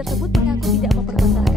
tersebut mengaku tidak mempermasalahkan